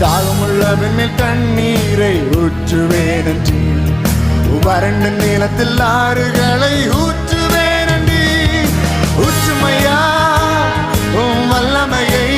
தாகமுள்ளவன் மேல் தண்ணீரை ஊற்றுவேன் வறண்ட நீளத்தில் ஆறுகளை ஊற்றுவேனன்றி. என்று ஊற்றுமையா உம் வல்லமையை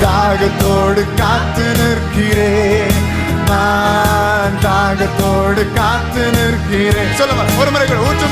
தாகத்தோடு காத்து நிற்கிறேன். நான் தாகத்தோடு காத்து நிற்கிறேன். சொல்லுங்க ஒரு முறை கூட ஊற்றுமையா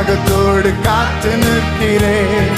தாகத்தோடு காத்து நிற்கிறேன்.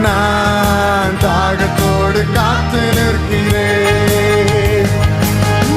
நான் தாகத்தோடு காத்து நிற்கிறேன்.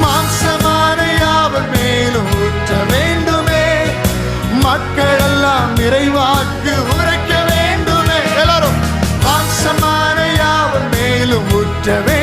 மாம்சமான யாவர் மேலும் ஊற்ற வேண்டுமே. மக்கள் எல்லாம் நிறைவாக்கு உரைக்க வேண்டுமே. எல்லாரும் மாம்சமான யாவர் மேலும் ஊற்ற வேண்டும்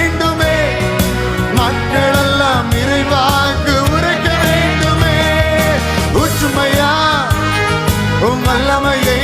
உம் வல்லமையை